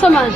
Unsa man?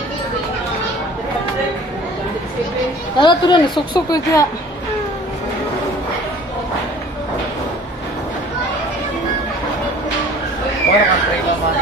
Tara to rin, suksok ko kaya. Wala kang tray naman.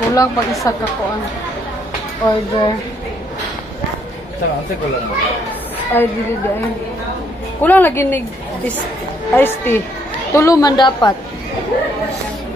Kulang pag isa ka ko ang order. Saka, ang ko lang mo. Ay, dili di ay. Kulang lagi ni is iced tea. Tulo man dapat.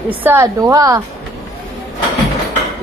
Isa, duha.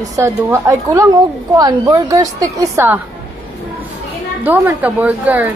Isa, duha. Ay, kulang og kuan, burger stick isa. Duha man ka burger.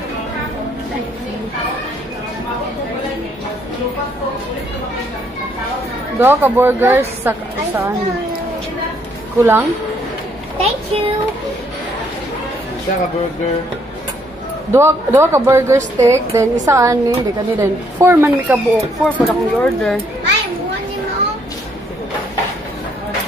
Duha ka burger sa saan? Kulang? Thank you. Saka burger. Duha, duha ka burger stick, then isa ani, di kani din. Four man mi ka buok. Four po akong order. Ay, morning mo.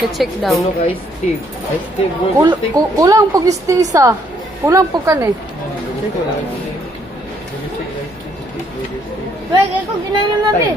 Ka-check daw. Tulo ka iced tea. Iced tea, burger Kul stick. ku- kulang po gisti isa. Kulang po kani. Burger ko lang. Burger ko ginanya mo, mo.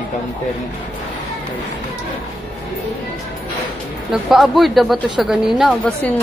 Nagpa-avoid na ba to siya ganina? Basin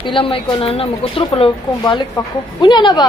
pila may ko na na. Mag-utro pala kung balik pa ko. Unya na ba?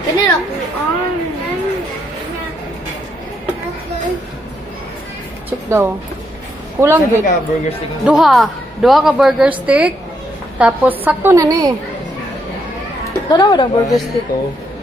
Kanino? Um, Check daw. Kulang mo. Duha. Duha ka burger stick. Tapos sakto na ni. Dalawa daw burger stick.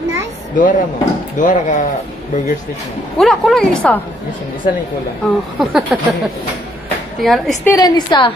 Nice. Dua ra mo. Dua ra ka burger stick mo. Wala, kulang isa. Isa, isa na yung kulang. Oh. Tingnan, istiran isa.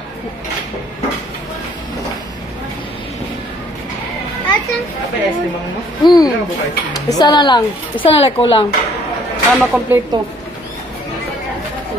Apa yung ice mo? Mm. Ka? Isa na lang. Isa na lang. Para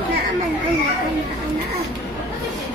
naaman, ay, naaman, naaman.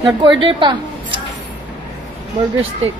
Nag-order pa. Burger stick.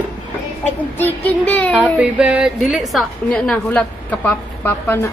Ay, kung chicken din. Happy birthday. Dili sa, unya na, hulat kapap, papa na.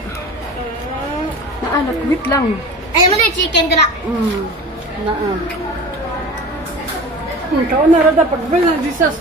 Na, anak, wait lang. Ay, naman din, chicken ka na. Mm. Na, ah. Hmm, kaon na rada, pagbay na, Jesus.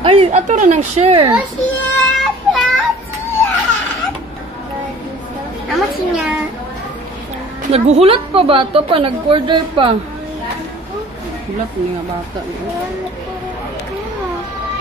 Ay, ato ra ng share. Naman siya. Naghuhulat pa ba? Ito pa, nag-order pa. Hulat ni nga bata.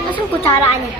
Nasaan kutsara niya?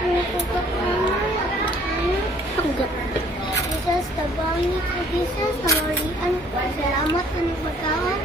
Jesus, tabangi ko, Jesus, nangalian ko. Salamat na ng pagkawan.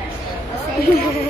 Pasensya ko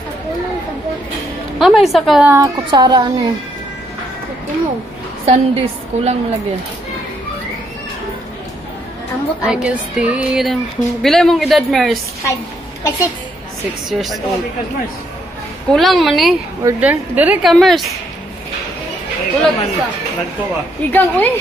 sa kulang sa bote. Ah, may isa ka kutsara ano eh. Ito mo. Sandis, kulang lagi. Ambot I ang can still... Bilay mong edad, Mers? five. Like six. Six years old. Kulang man eh. Order. Dire ka, Mers. Kulang isa. Nagko ah. Igang, uy.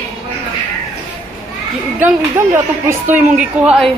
Igang, igang. Gatong pwesto yung mong gikuha ay.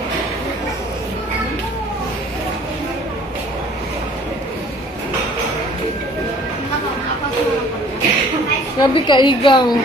Grabe ka, igang.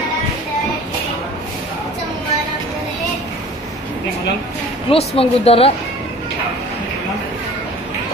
Close man gudara.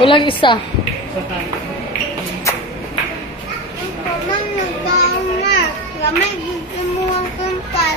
Kulang isa.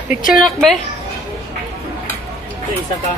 Picture nak be? Isa ka.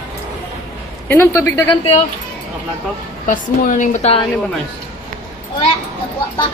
Inom tubig dagan tayo. To. Pas mo na ning bataan ni ba? Wala, nagwa pa.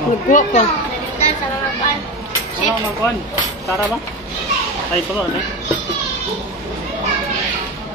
Nagkuha pa. Nalitan sa mga pan. Ano magkuhan? Tara ba? Ay, ito ba?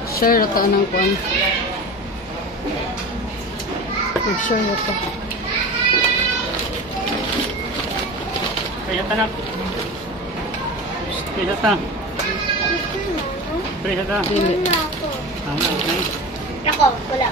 Share ata ng kuan. Mag-share ata. Kaya tanak. Kaya ta. Kaya ta. Dili. Wala ako. Ano? Ako, wala.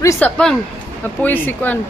Prisa pang. Apoy si kuan.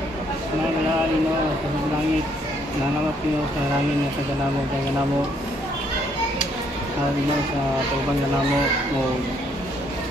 Mga lalaki mo sa langit. Nanawat niyo sa langit niya sa ganamo. Sa ganamo. Mo sa tubang ganamo. O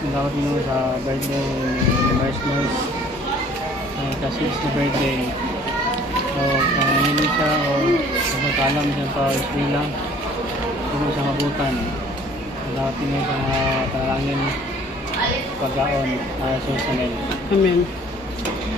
nanawat niyo sa birthday ni Mars Mars. Ay, kasi sa birthday. O hindi siya o magkalam siya sa eskwela. Hindi siya mabutan. Nanawat niyo sa mga talangin pagkaon uh, susunod. Amen.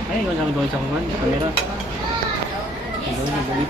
Ay, ikaw sa doon sa kuman, sa kamera. Doon, doon.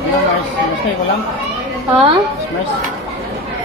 Yung mais, mais kayo ko lang. Ha? Mais.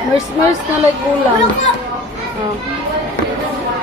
Mers mers na like kulang. Ah.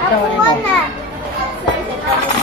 Ikaw, ano mo? Wala.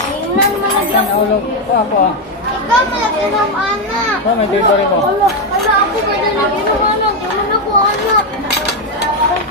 Tingnan mo lang Yan, naulog. Ito ako ah. Ikaw malaginom, anak. Ito, may delivery ko. Wala, ako ba na naginom, anak? Ganun ako, anak.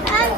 An,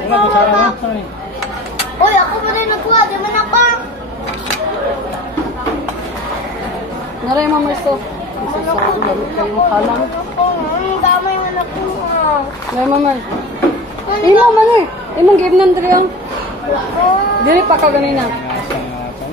Tingnan ko, Sarah mo. Saan ni? Uy, ako ba na nagkuha? Di man ako. Naray mo mers to. Isa sa lamit kayo kalang. Ako, ang damay man ako. ah. Naray mo man. Imo man eh. Imong give nan diri ang. Ako. Dili pa ka ganina. Nasa, nasa.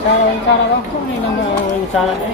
Sarah, yung Sarah ko. Saan yung naman yung Sarah ko?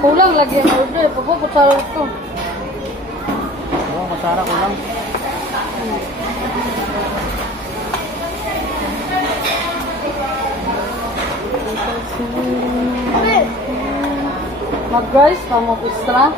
Kulang lagi ang order. Pagkukot sa masara ko lang. Uy, Mag guys, pamok extra.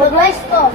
Mag-rice ko. Oh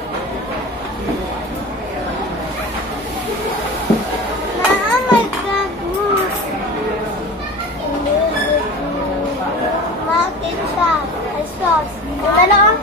siya. Ay, sauce. Ito na ang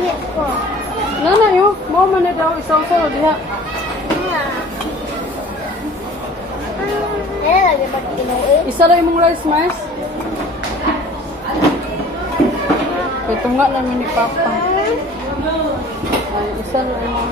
hit ko. Nana yo, mo man na daw isang solo diha. Nga. Isa ra imong rice mas. Kay tunga na ni Papa. Ay, isa ra imong.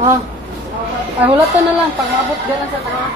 Ah. Ay, hulatan na lang. Pag-abot din sa taas.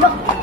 Look.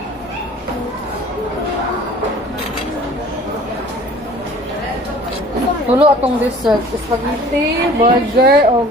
Tulo atong dessert. Spaghetti, burger, o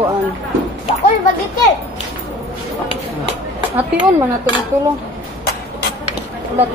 kuan. Ako'y bagiti. Ation man nato ng tulong. Ulat.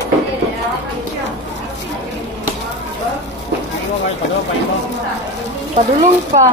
Padulong pa.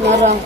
Narang.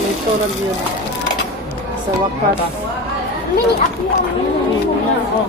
Ito ra yun. Sa wakas. Mini ako. Yan ako.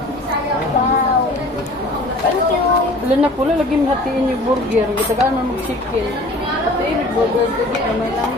Wala na pula lagi hatiin yung burger. Gitagaan na mag-chicken. Hatiin yung burger. Dili kamay lang.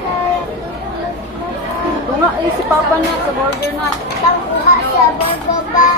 Ito nga eh, si Papa na sa burger na. Tangkuha sa bababa.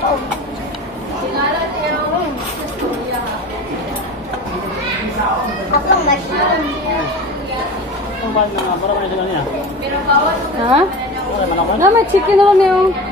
Ah. Oh. Akong mushroom. Ang bad na nga, para may sila niya. Ha? Wala ako. Na may chicken na lang niyo.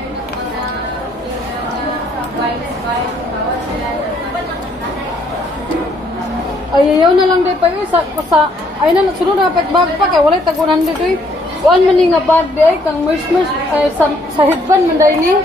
Ay, ayaw na lang pa yun. Sa, sa, ay na, sunod na pet bag pa. Kaya wala tag 100 doy. Kuan man nga bag di ay. Kang merch merch. Ay, sa, sa headband man day ni.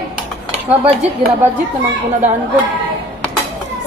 Nga budget. Gina budget naman kung nadaan good.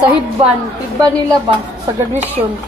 Sa headband. Headband nila ba? Sa graduation.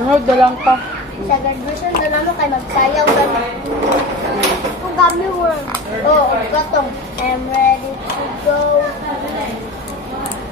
Nunod na lang pa. Sa graduation na naman kay magsayaw na Kung kami word. Oo, oh, katong. I'm ready to go.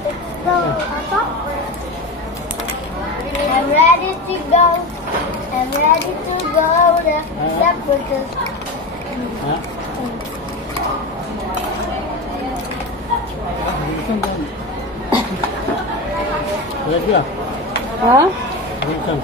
Let's go. Apa? I'm ready to go. I'm ready to go. The? Wala siya. Ha? Wilson.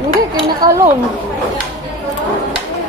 Hindi, kay nakalon.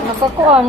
Nakakuan.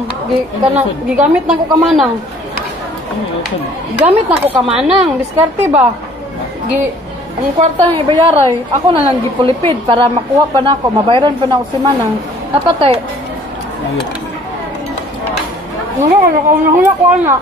Gigamit na ko kamanang. Gigamit na ko kamanang. Diskarte ba? Gi, ang kwarta ng ibayaray, ako na lang gipulipid para makuha pa na ako. Mabayaran pa na ako si Manang. Dapat eh, Lagi. Ano ko, nakauna ko na.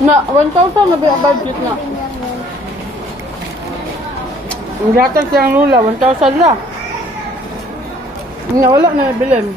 Na, 1,000 na ba budget na? Ang gatang siyang lula, 1,000 na. Nga, wala na nabilin.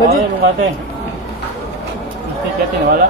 Budget? Wala yung kate. Mesti kate, wala.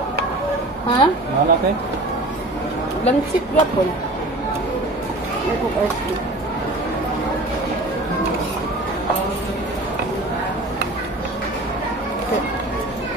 Ha? Wala kate. Lansit gapon. Ay ko ka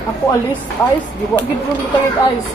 Ako alis, ice, di wa gid ron tagit ice.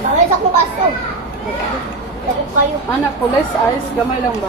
Bakit sa? Ako kayo. Anak ko less ice, gamay lang ba?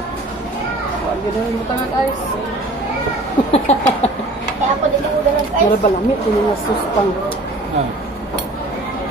Ganun mo tangat ice. Kaya ako din ko ganun Pero guys. balamit, yun yung nasustang. Ah.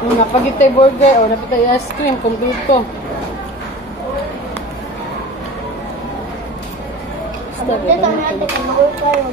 Yung napagitay burger o napagitay ice cream, kung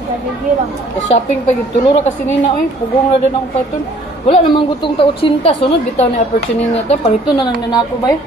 mag-review lang. Ka-shopping pa gid tulura kasi nina oy, pugong na din ako paiton. Wala namang gutong ta 80 sunod bitaw ni opportunity na ta pahito na lang nako ba. eh.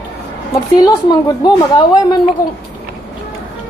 Magsilos man gud mo, mag-away man mo kung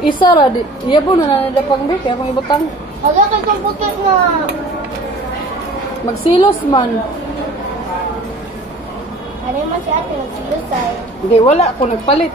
isa ra di. Iya po na nanada pang be kaya kung ibutang. Hala kay kung puti na. Magsilos man. Ano man si ate nagsilusay. Hindi wala ako nagpalit.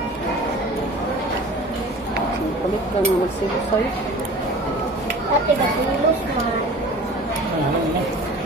Palit ka nga magsilos sa'yo. Ate nagsilus man.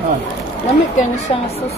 Ano. Lamit kaya niya siya nga sus.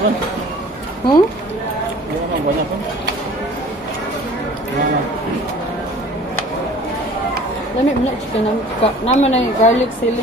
Ah. Hmm? Wala na, wala pa. Wala na. Lamit mo na chicken namin. Ka, naman na yung garlic sili.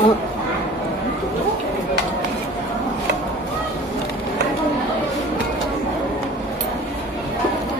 Ah,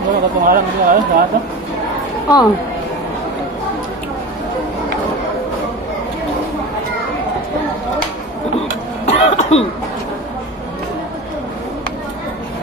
Wala ka tungalan mo ah, sa ato. ah.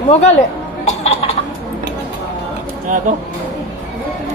Mo gali. Sa ato.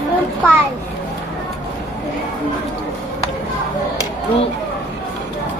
Lumpal. Mm.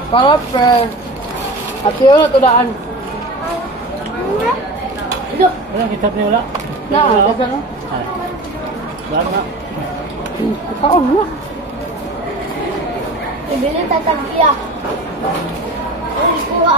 Para pre. At yun na to daan. Ito. Wala, kitap niya wala. Na, daga na. Ah. Wala na. Mm. Kaon mo. Ibili tatagya. Ang kuha.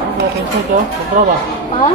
Ang mga pinsa ito, sobra ba? Ha?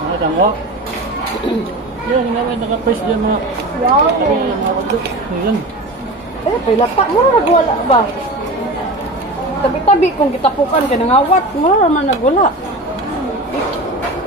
Mga tangwa. Yan, nga may naka-press dyan mga Wow. sabi ng mga wadok. Yan. Eh, pila pa. Mura nagwala ba? Tabi-tabi kung kitapukan ka nangawat. Mura naman nagwala.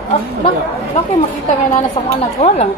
Ah, bak bakit makita nga nana sa anak? Wala lang.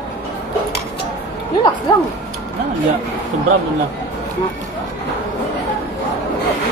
Relax lang. Na, ya. Sobra mo na. Nga.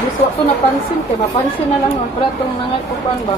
Gusto ko napansin kay mapansin na lang ang pratong nangay ko pan ba.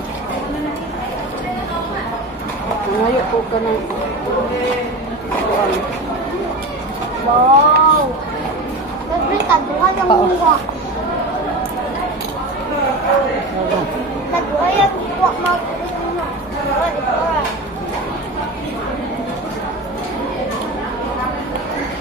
Nangayo ko ka ng. Wow. Nagbi kaduha ng Oo. muha. Ano? Kaduha yung kuha mag Oh, di ba?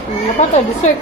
Hmm, Napatay, dessert.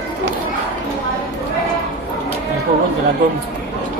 Ang pugon, galagom.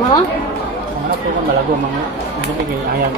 Ha? Ang anak pugon, galagom. Ang ang gabi kay ayam.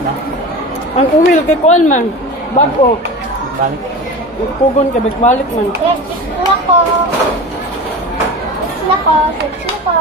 Na, Ang uwil kay kuan man. Bago. balik. Pugon ka balik man. Yes, sila ko. Sila ko. Sila ko.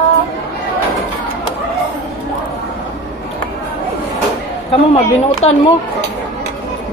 Kamu mabinutan mo.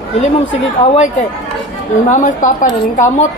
Dili mo sige away kay yung mama at papa na kamot.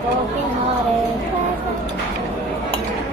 Coffee hore.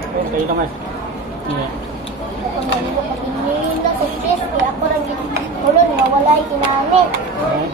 Okay, kayo naman. Yeah. Ako nga nila pag inila sa chest. Kaya ako lang yung yung kinamit. Okay.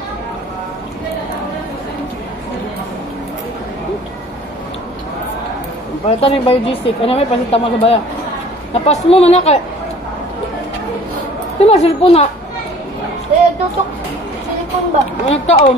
Balita ni Bayo G6. Ano may pasita mo sa baya? Napas mo man na kay. Ba cellphone na? Eh, tutok. Silikon ba? Ang nagkaon.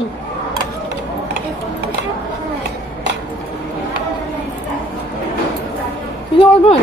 Sino man?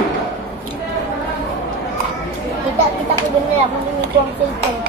Kita, kita ko din nila kung hindi ko ang cellphone.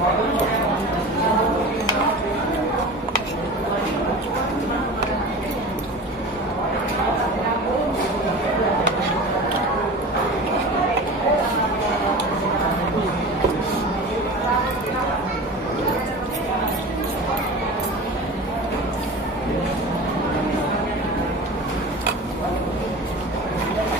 Gracias.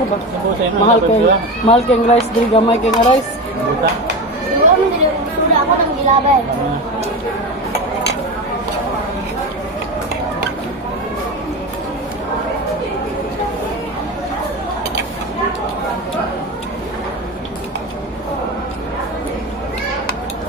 Mahal kay mahal kay rice di gamay kay nga rice. Nabusa. Siguro mo yung sula ako ng gilabay.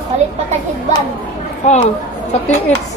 Palit pa tagidban. Ah, sa PH.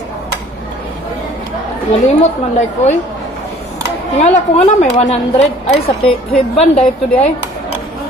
Nalimot man like oy. Tingala ko nga na may 100 ay sa headband dahil ito di ay.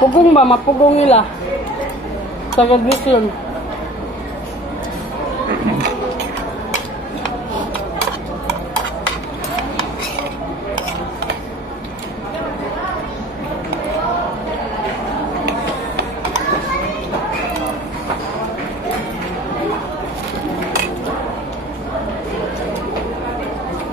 Pugong ba? Mapugong nila. Sa gadisyon.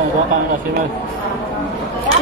Ay, kuha ka ng kasi man.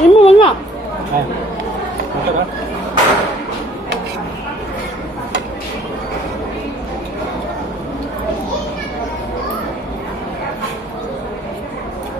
Imo man nga. Ay. Okay ba?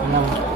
Ano?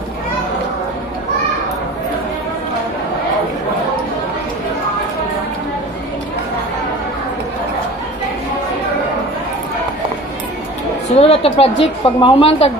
Siguro na ito project pag mahuman tag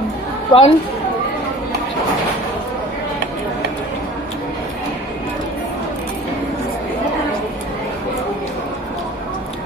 kuan.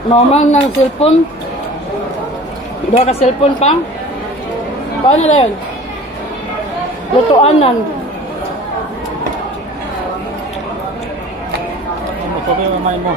Mahuman ng cellphone. Dua ka cellphone pa. Paano na yun? Lutuanan. Ano sabi mo may mo?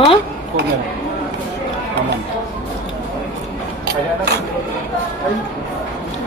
Ha? Problem.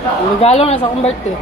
Regalo na sa akong birthday.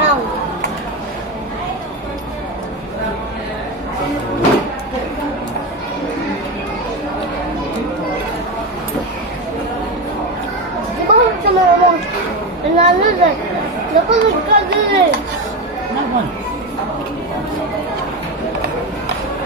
Ow. Di ba sa mga mo? Nanalo eh. Napulog ka din eh. Naman.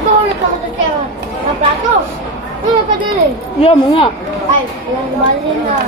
Tulog ka sa kera. Mga plato. Tulog ka din eh. Yeah, mo nga. Ay, yung balin na.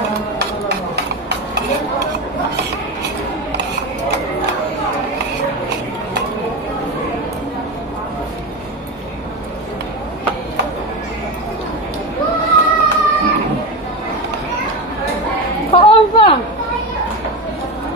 Kaon pa.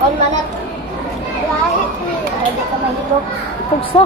On manat. Lahit ni. Hindi ka mahilok. Pugsa.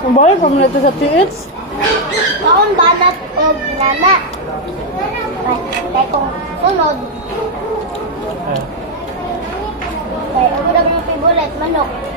Ang bahay pa mo na ito sa TH. Kaon banat o nana. Ay, kaya kung sunod. Eh. Kaya ako na favorite, manok.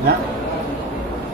Na?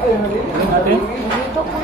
Ano natin? Dito ko.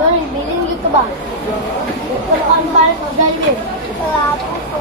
Yun, bilhin dito ba? Dito ko ang balik mo, Jollibee. Wala po po.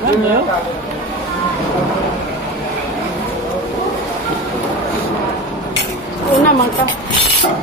Ano yun? Una man ka.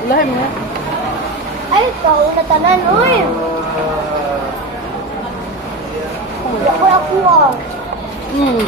Lahi mo na. Ay, ikaw na tanan, uy! Hindi ako nakuha. Hmm.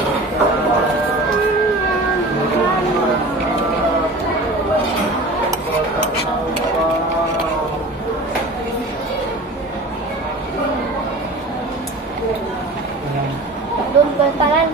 Doon ka tanan.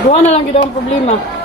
Duha na lang gid ang problema.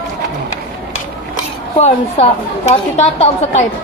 Kuan sa titata o sa type.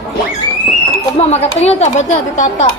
Ug ma makatingin ta ba na titata.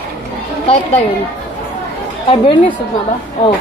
Type na yun. Ay, Bernice, ug na ba? Oh.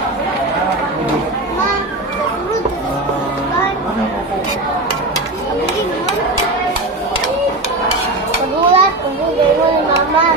Ni mama.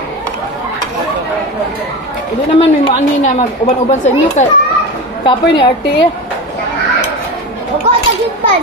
Hindi naman may maani na mag-uban-uban sa inyo kay kapoy ni RTA. Huwag ko tagipan.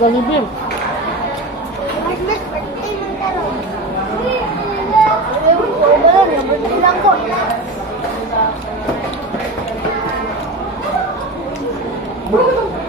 Ko.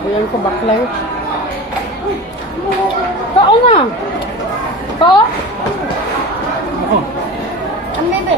Ayan ko baklay. Kao na. Ako. Ang bebe.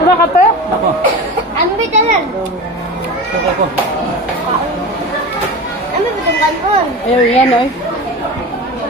Sila ka te? Ako. Ang bebe tanan. Ako. ako. Lami ko itong kanon. Ayaw yan ay.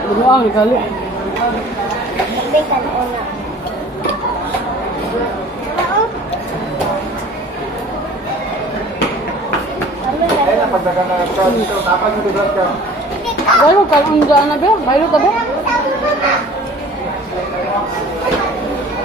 Bumuang ikali. May kanon na. Oo. Kami na. Galo ka ang daan na ba? Baylo ta ba?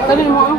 Kali mo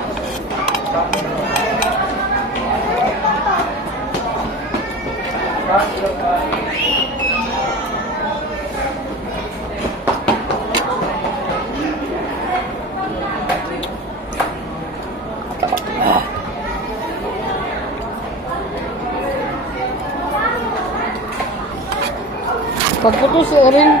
Pagputo si Erin.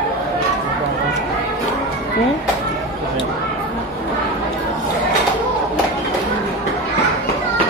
Hmm?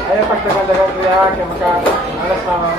Ay, pagdagan-dagan ko yan, kaya maka, alas na ako.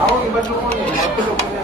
Ako, iba ko yun. Matulog ko niya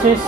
sis.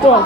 Ito.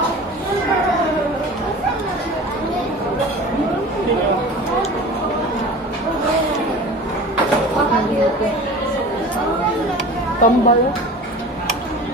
Tambal.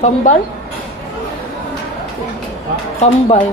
Tambal? Tambal.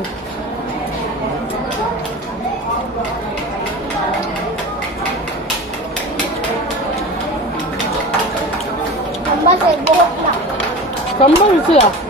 Ang basa, buhok na. Tambal siya. Dapat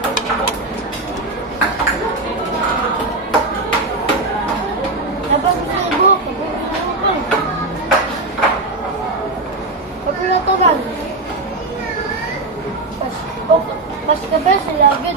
agad.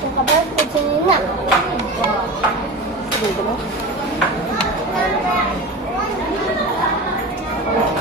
Yung kabe ko.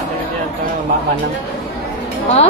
Hindi yan, ito, ma- manang. Ha?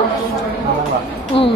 Manang ba? Hmm.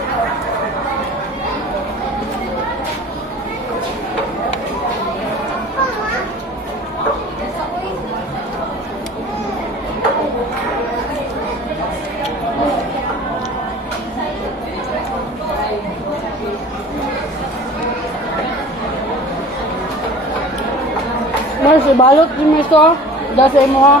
Mas balot di meso, dah saya mau.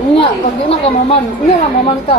Nya, pag di na ka maman, nya ka maman ka.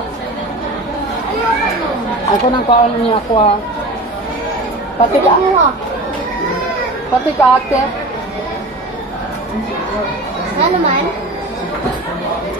Ako nang kaon niya ako ah. Pati ka, pati ka ate. Na naman?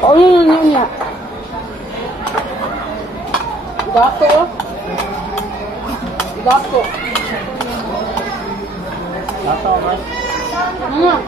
Ano na niya niya? Dato oh. Dato. Atau mas? Hmm.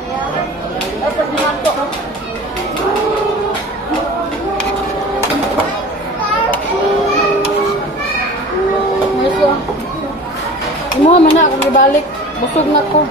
Semua mana aku dibalik, busog na ko.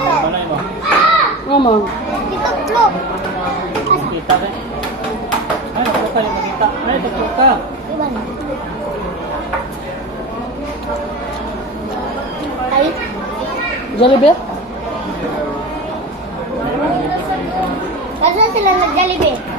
Ko. mama. Dito, Flo. Kita ka. Ay, wala tayo makita. Ay, tatlo ka. Iwan. Ay, Jollibee? kasi sila nag-Jollibee.